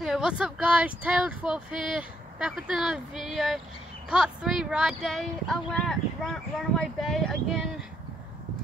Okay, what's up guys, Taylor12 here, back with another video. Part 3 ride day. I went at Run Runaway Bay again.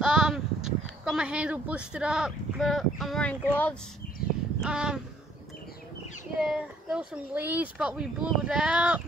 Um, got my hands all blistered up, but I'm wearing gloves. Um, yeah, there was some leaves, but we blew it out.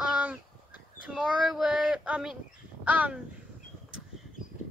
Um, tomorrow we're, I mean, um,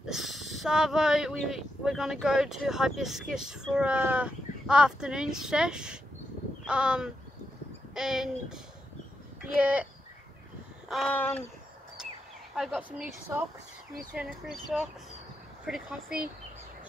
Savo, we, we're gonna go to Hibiscus for a afternoon sesh. Um, and yeah, um, I got some new socks, new Santa Cruz socks, pretty comfy.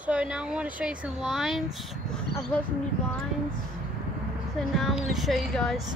So now I want to show you some lines. I've got some new lines. So now I'm going to show you guys.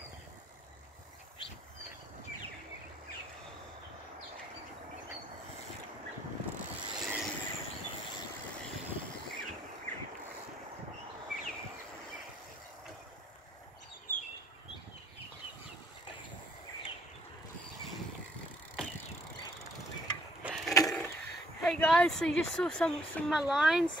Hey guys, so you just saw some, some of my lines.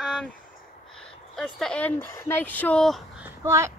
Um, that's the end. Make sure like,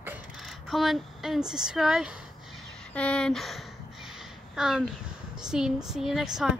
comment and subscribe and um, see, see you next time.